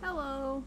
Hello.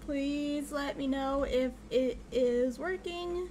Please let me know if it is working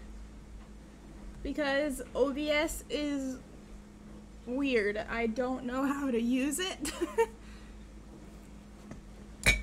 because OBS is weird. I don't know how to use it.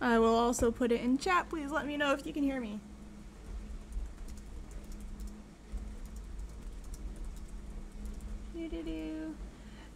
I will also put it in chat. Please let me know if you can hear me.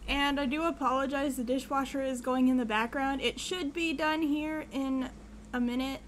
And I do apologize, the dishwasher is going in the background. It should be done here in a minute,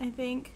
I think.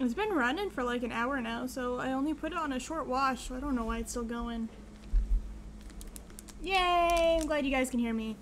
It's been running for like an hour now, so I only put it on a short wash, so I don't know why it's still going. Yay! I'm glad you guys can hear me.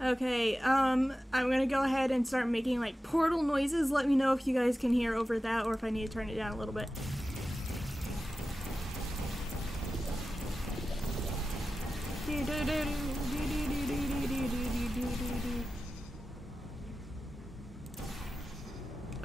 Okay, um, I'm gonna go ahead and start making like portal noises. Let me know if you guys can hear over that or if I need to turn it down a little bit.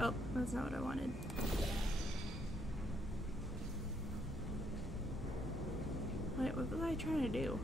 Oh, that's not what I wanted. Wait, what was I trying to do?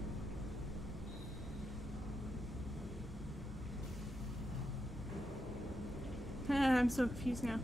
I'm so confused now.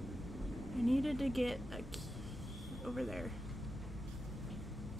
I needed to get a key over there.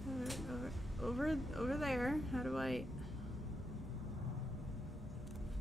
Over, over, over, over there. How do I?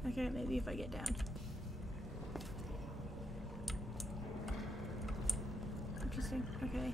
Okay, maybe if I get down. Interesting. Okay.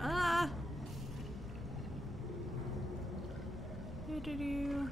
Ah. Do do.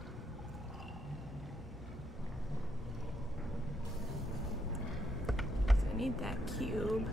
So I need that cube.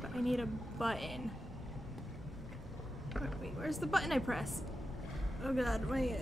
But I need a button. Wait, where's the button I press? Oh god, my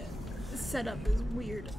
setup is weird.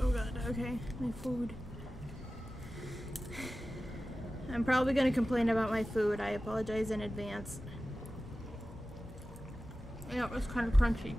Oh god, okay, my food. I'm probably gonna complain about my food. I apologize in advance. Yeah, it was kind of crunchy.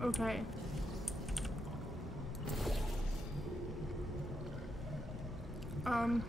Okay. Um.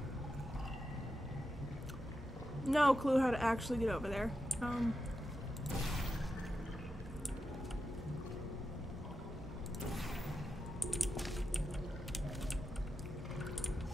No clue how to actually get over there. Um.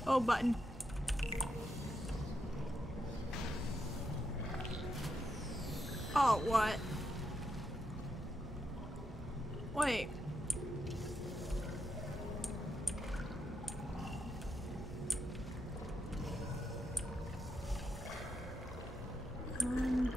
Oh, button. Oh, what? Wait. Um.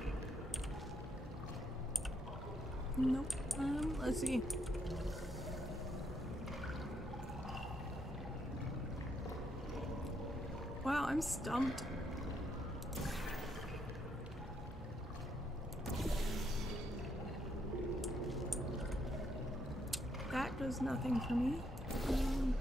Nope. Um, let's see. Wow, I'm stumped. That does nothing for me. Um,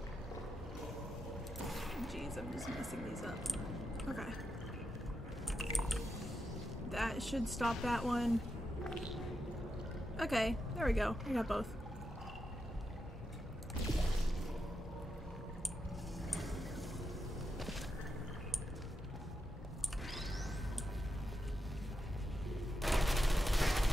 Jeez, I'm just messing these up. Okay. That should stop that one. Okay, there we go. I got both.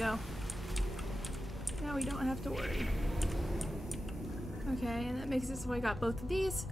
Go. Now we don't have to worry. Okay, and that makes it so I got both of these.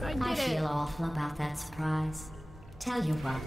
I I feel awful about that surprise. Tell you what,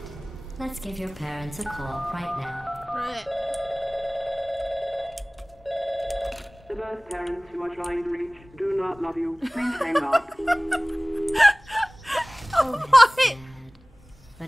let's give your parents a call right now. Right. The birth parents you are trying to reach do not love you. Please hang up. Oh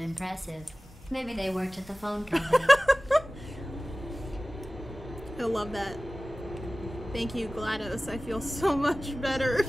impressive. Maybe they worked at the phone company. I love that. Thank you, GLaDOS. I feel so much better.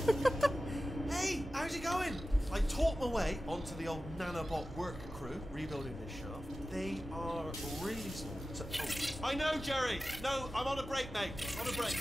Hey, how's it going? I talked my way onto the old nanobot work crew rebuilding this shaft. They are really small. Oh, I know, Jerry. No, I'm on a break, mate. On a break.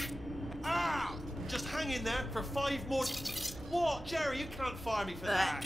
Ah! Just hang in there for five more. What, Jerry? You can't fire me for that.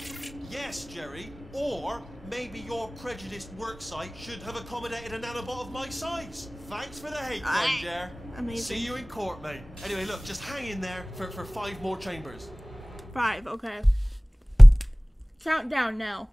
yes, Jerry. Or maybe your prejudiced work site should have accommodated a nanobot of my size. Thanks for the hate, then, Jer. amazing. See you in court, mate. Anyway, look, just hang in there for, for five more chambers. Five, okay. Countdown now.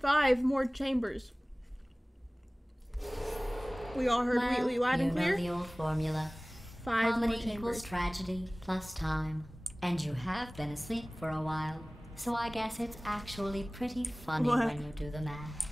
Five more chambers. We all heard well, Wheatley loud you and know clear. the old formula. Five more Comedy equals tragedy plus time. And you have been asleep for a while. So I guess it's actually pretty funny What? when you do the math.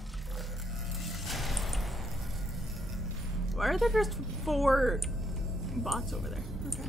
Why are there just four bots over there? Okay.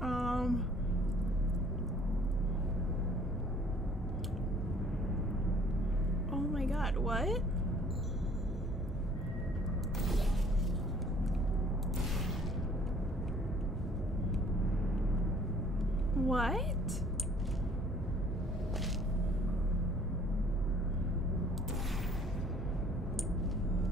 Um. Oh my god? What?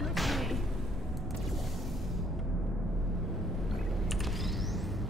Okay.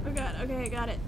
Oh god, okay, got it.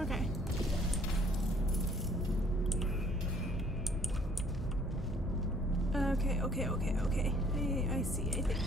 Okay. Okay, okay, okay, okay. I, I see, I think.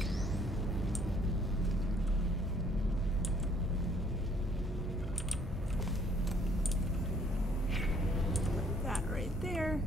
that right there.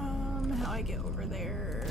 Um, how I get over there?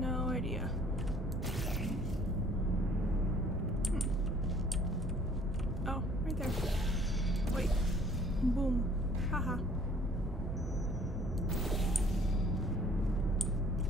No idea. Hmm. Oh, right there. Wait. Boom. Haha.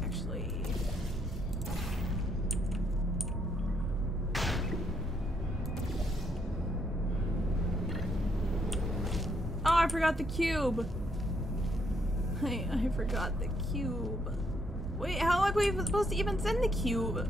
Actually. Oh, I forgot the cube. I, I forgot the cube. Wait, how are we supposed to even send the cube?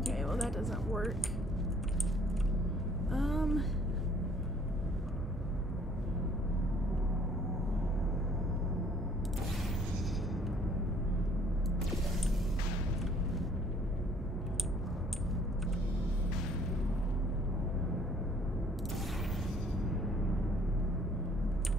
Okay, well that work. Um.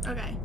Okay.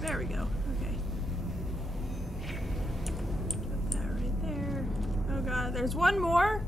There we go. Okay. Put that right there. Oh god, there's one more?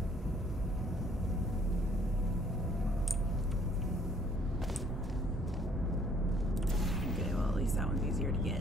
Okay, well at least that one's easier to get.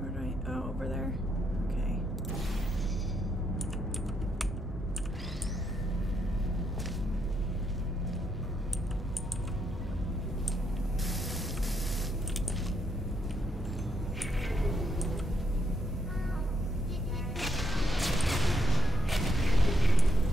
Where do I? Oh, over there. Okay.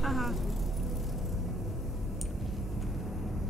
Uh huh.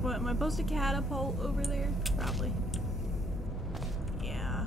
What, am I supposed to catapult over there? Probably. Yeah.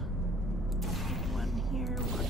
One here, one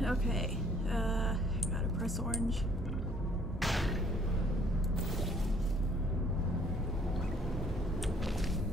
there. Okay. Uh, gotta press orange.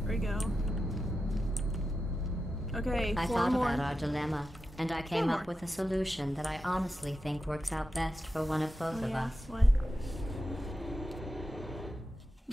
There we go. Okay, I four thought more. about our dilemma, and I came One up more. with a solution that I honestly think works out best for one of both Oh of yeah. us. What?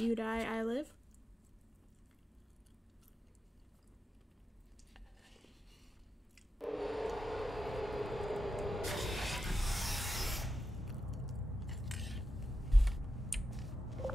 You die, I live.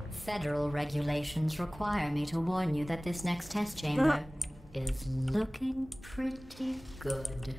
Federal regulations require me to warn you that this next test chamber is looking pretty good.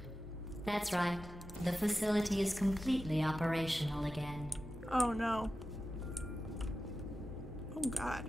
That's right. The facility is completely operational again. Oh no. Oh god.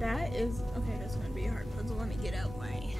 That is okay. That's gonna be a hard puzzle. Let me get out my.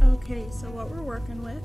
Uh, okay, so what we're working with,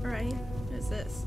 right, is this.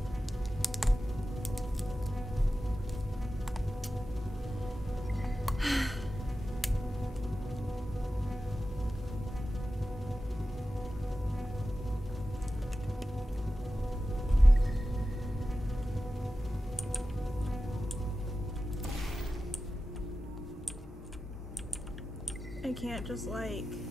I can't just like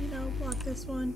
you know, block this one.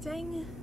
Dang.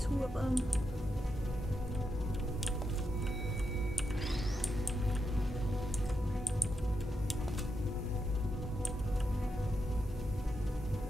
Two of them.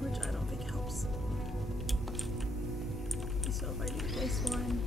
Which I don't think helps. So if I do this one,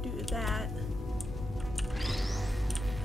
do that.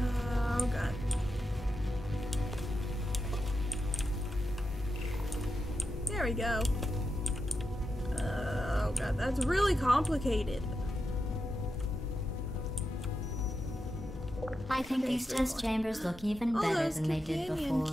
Oh god. There we go. That's really complicated. I think Okay, these test chambers look even Oh, better than they did before.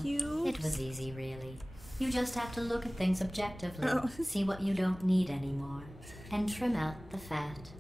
It was easy, really. You just have to look at things objectively, Oh. see what you don't need anymore, and trim out the fat.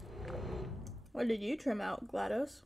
What did you trim out, GLaDOS?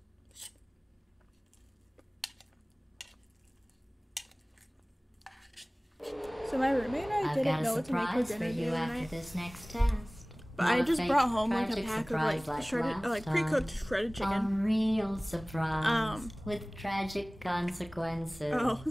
So my roommate and I I've didn't got a know what to make for surprise for dinner you after night. this next test. But I a just brought home like a pack of like, like shredded, like pre-cooked shredded A chicken. real surprise Um, with tragic consequences. Oh,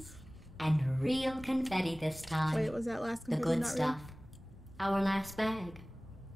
And real confetti this time. wait, was that last the confetti good not real? stuff. Our last bag.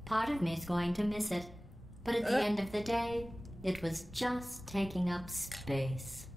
Part of me's going to miss it. But at the Uh. end of the day, it was just taking up space.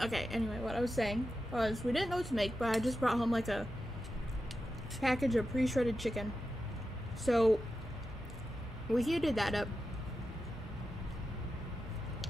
Okay, anyway, what I was saying was we didn't know what to make, but I just brought home like a package of pre-shredded chicken. So we heated that up,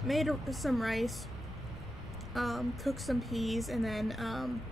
made some rice, um, cooked some peas, and then um,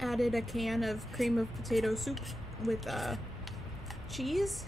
added a can of cream of potato soup with uh, cheese.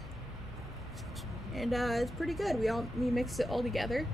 And uh, it's pretty good. We all we mixed it all together.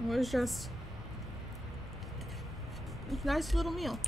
It was just a nice little meal.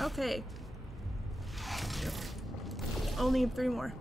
Okay. Only three more.